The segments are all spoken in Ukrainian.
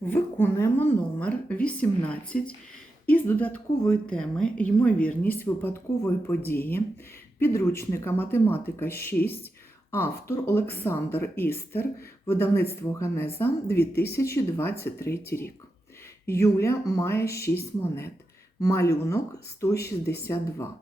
Виконуємо номер 18 із додаткової теми Ймовірність випадкової події підручника Математика 6, автор Олександр Істер, видавництво Генеза 2023 рік. Юля має 6 монет. Малюнок 162.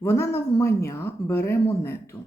Вона навмання бере монету.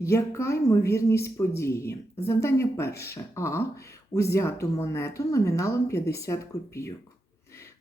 Яка ймовірність події? Завдання перше. А. Узяту монету номіналом 50 копійок.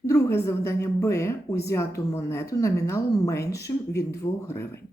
Друге завдання Б. Узяту монету номіналом меншим від 2 гривень.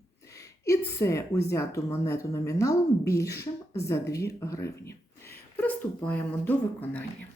І С. Узяту монету номіналом більшим за 2 гривні. Приступаємо до виконання.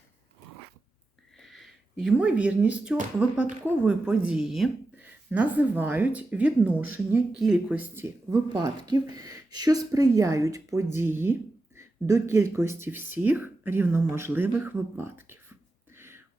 Ймовірністю випадкової події називають відношення кількості випадків, що сприяють події до кількості всіх рівноможливих випадків.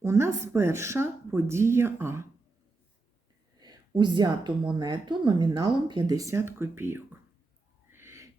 У нас перша подія А. Узяту монету номіналом 50 копійок.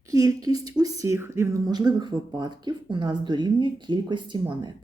Кількість усіх рівноможливих випадків у нас дорівнює кількості монет.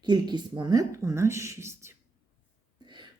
Кількість монет у нас 6.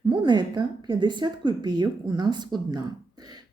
Монета 50 копійок у нас одна.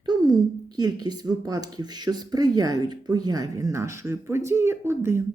Тому кількість випадків, що сприяють появі нашої події, 1.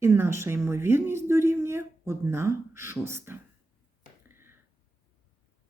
І наша ймовірність дорівнює 1 шоста.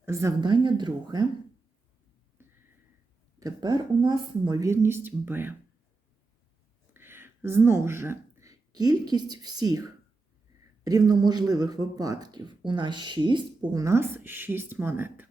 Завдання друге. Тепер у нас ймовірність Б. Знов же, кількість всіх рівноможливих випадків у нас 6, бо у нас 6 монет.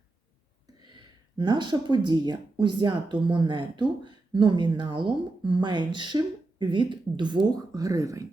Наша подія узяту монету номіналом меншим від 2 гривень.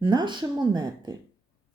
Наші монети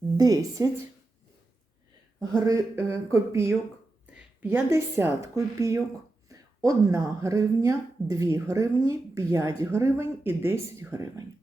10 гри... е, копійок, 50 копійок, 1 гривня, 2 гривні, 5 гривень і 10 гривень.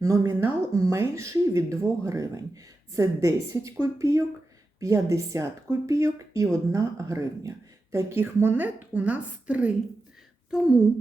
Номінал менший від 2 гривень. Це 10 копійок, 50 копійок і 1 гривня. Таких монет у нас 3. Тому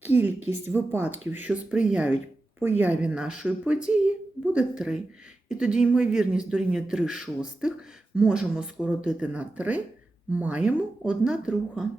кількість випадків, що сприяють появі нашої події, буде 3. І тоді ймовірність дорівнює 3 шостих можемо скоротити на 3, маємо 1 друга.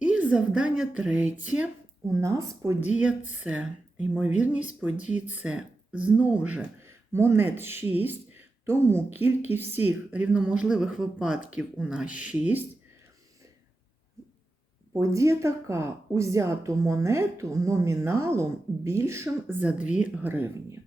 І завдання третє у нас подія С. Ймовірність події С. Знову же монет 6, тому кількість всіх рівноможливих випадків у нас 6. Подія така: узяту монету номіналом більшим за 2 гривні.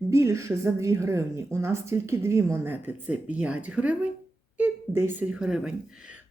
Більше за 2 гривні у нас тільки дві монети це 5 гривень 10 гривень.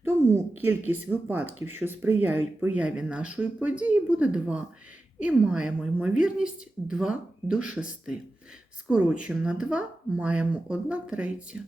Тому кількість випадків, що сприяють появі нашої події, буде 2. І маємо ймовірність 2 до 6. Скорочуємо на 2, маємо 1 третя.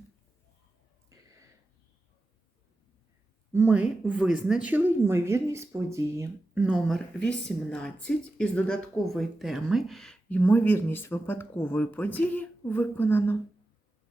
Ми визначили ймовірність події номер 18 із додаткової теми Ймовірність випадкової події виконано.